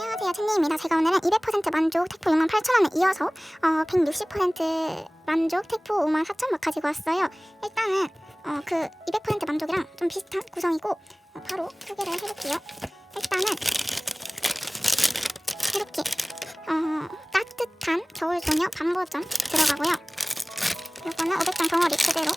안녕하세요 첸니입니다. 제가 오늘은 200% 만족 택포 68,000원에 이어서 어, 160% 만족 택포 54,000원 가지고 왔어요. 일단은 어, 그200% 만족이랑 좀 비슷한 구성이고 어, 바로 소개를 해볼게요. 일단은 이렇게 어, 따뜻한 겨울 소녀 반버전 들어가고요. 요거는 500장 덩어리 그대로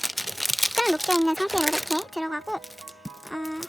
끈 묶여있는 상태로 이렇게 들어가고 어,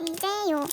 이제 요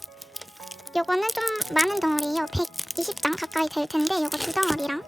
요거는 좀 많은 덩어리예요. 120장 가까이 될 텐데 요거 두 덩어리랑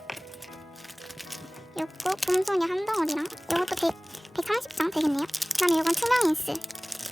요거 곰소녀 한 덩어리랑 요것도 100, 130장 되겠네요. 그 다음에 요건 투명 인스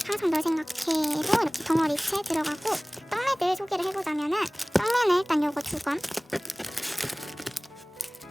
항상 널 생각해도 이렇게 덩어리 채 들어가고 떡매들 소개를 해보자면은 떡매는 일단 요거 두 건.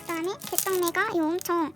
그다음에 개떡매가 요 엄청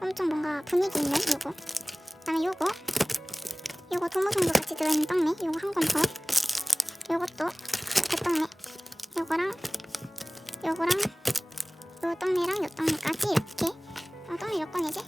엄청 뭔가 분위기 있는 요거. 그 다음에 요거 요거 도무송도 같이 들어있는 떡매 요거 한건 더. 요것도 백 떡매 요거랑 요거랑 요 떡매랑 요 떡매까지 이렇게. 어, 떡매 몇 건이지?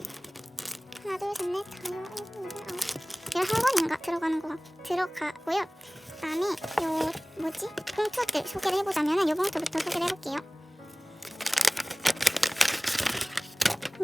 하나 둘셋넷 다섯 일곱 여덟 아홉 열한 건인가? 들어가는 거 들어가고요. 그다음에 요 뭐지? 봉투들 소개를 해보자면은 요 봉투부터 소개를 해볼게요.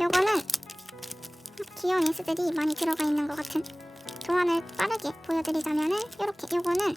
요거는 귀여운 인스들이 많이 들어가 있는 것 같은 도안을 빠르게 보여드리자면은 이렇게. 요거는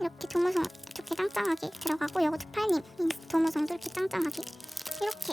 이렇게 도무송 이렇게 짱짱하게 들어가고 요거 두팔님 도무송도 이렇게 짱짱하게 이렇게.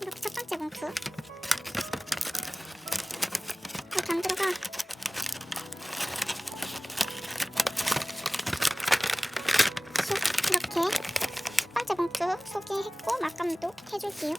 이렇게 첫 번째 봉투. 이렇게 안 들어가. 슉 이렇게. 첫 번째 봉투 소개했고 마감도 해줄게요.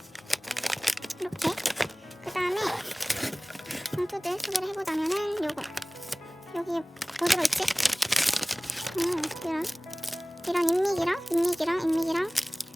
이렇게. 그 다음에 봉투들 소개를 해보자면은 요거. 여기 뭐 들어있지? 음, 이런. 이런 인믹이랑 인믹이랑 인믹이랑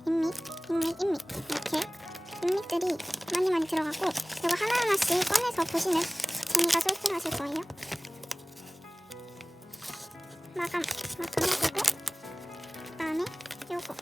인믹, 인믹, 인믹 이렇게 인믹들이 많이 많이 들어가고 이거 하나하나씩 꺼내서 보시는 재미가 쏠쏠하실 거예요. 마감, 마감 해주고 그다음에 요거.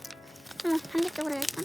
어머 반대쪽으로 열건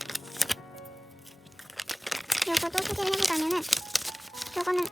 요거도 소개를 해보자면은 요거는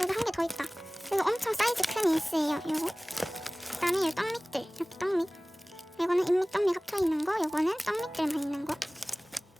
여기 한 개 더 있다. 이거 엄청 사이즈 큰 인스예요. 요거 그다음에 이 떡밑들 이렇게 떡밑 이거는 인밑 떡밑 합쳐 있는 거 요거는 떡밑들만 있는 거.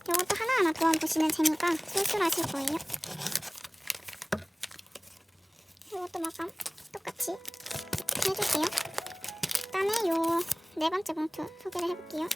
요것도 하나하나 도안 보시는 재미가 쏠쏠하실 거예요. 요것도 마감 똑같이 해줄게요. 그다음에 요 네 번째 봉투 소개를 해볼게요.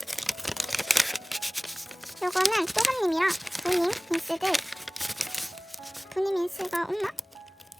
요거는 또한님이랑 부님 인스들. 부님 인스가 없나?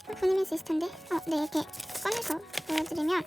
어, 부님 인스 있을 텐데. 어, 네 이렇게 꺼내서 보여드리면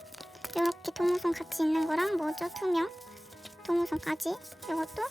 이렇게 도무송 같이 있는 거랑 뭐죠? 투명 도무송까지 이것도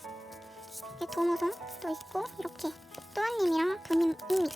이게 도무송도 있고 이렇게 또한님이랑 본인 인미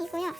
이고요.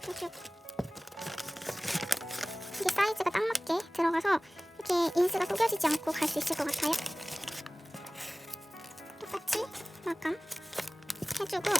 슉슉슉 이게 사이즈가 딱 맞게 들어가서 이렇게 인스가 속여지지 않고 갈 수 있을 것 같아요. 똑같이 마감 해주고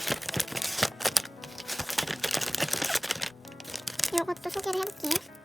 이것도 소개를 해볼게요.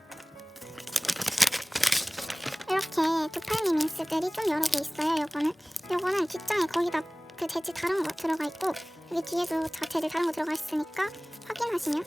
이렇게 두팔미 민스들이 좀 여러 개 있어요. 요거는 요거는 뒷장에 거기다 그 재질 다른 거 들어가 있고 여기 뒤에도 자 재질 다른 거 들어가 있으니까 확인하시면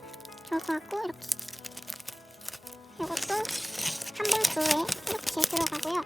좋을 것 같고 이렇게 요것도 한 봉투에 이렇게 들어가고요.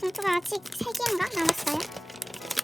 봉투가 아직 3개인가 남았어요.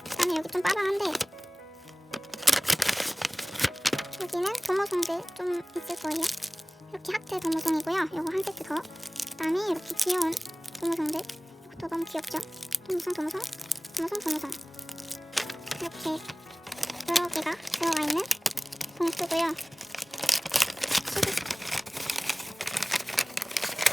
그 다음에 여기 좀 빠방한데 여기는 도모송들 좀 있을 거예요. 이렇게 하트 도무송이고요. 요거 한 세트 더. 그다음에 이렇게 귀여운 도무송들. 이것도 너무 귀엽죠? 도무송 도무송 도무송 도무송. 이렇게 여러 개가 들어가 있는 봉투고요.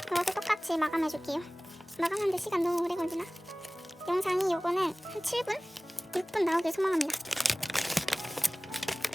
이것도 똑같이 마감해줄게요. 마감하는데 시간 너무 오래 걸리나? 영상이 요거는 한 7분? 6분 나오길 소망합니다.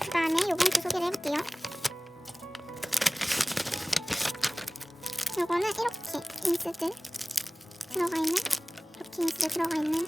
그 다음에 요번 주 소개를 해볼게요. 요거는 이렇게 인스들 들어가 있는 이렇게 인스들 들어가 있는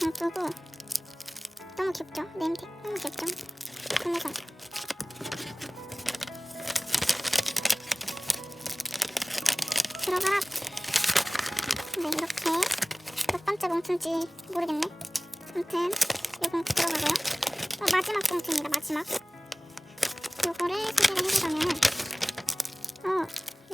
봉투고 너무 귀엽죠? 냄새 너무 귀엽죠? 도무송 들어가라 네 이렇게 몇 번째 봉투인지 모르겠네 아무튼 이 봉투 들어가고요 어, 마지막 봉투입니다 마지막 요거를 소개를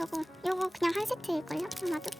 요거 요거 그냥 한 세트일걸요 아마도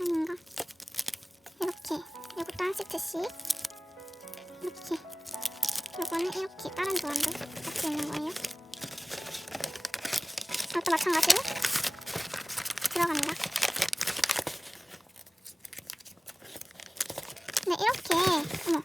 아닌가? 이렇게 이것도 한 세트씩 이렇게 요거는 이렇게 다른 도안도 같이 있는 거예요. 이것도 마찬가지로 들어갑니다. 네 이렇게 어머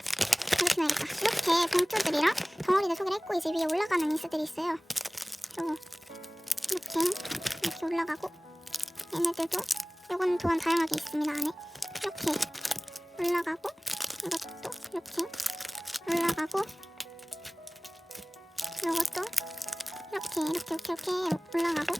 이렇게 나야겠다. 이렇게 봉투들이랑 덩어리들 소개를 했고 이제 위에 올라가는 인스들이 있어요. 요거 이렇게 이렇게 올라가고 얘네들도 요거는 또한 다양하게 있습니다 안에. 이렇게 올라가고 이것도 이렇게 올라가고 요것도 이렇게 이렇게 이렇게 이렇게 올라가고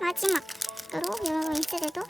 마지막으로 요 인스들도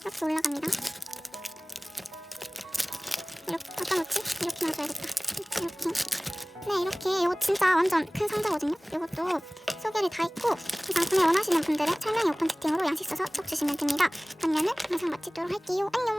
이렇게 올라갑니다. 이렇게 어디다 놓지? 이렇게 놔줘야겠다. 이렇게 진짜 완전 큰 상자거든요? 이것도 소개를 다 했고 이상 구매 원하시는 분들은 설명이 오픈 채팅으로 양식 써서 톡 주시면 됩니다. 그러면은 영상 마치도록 할게요. 안녕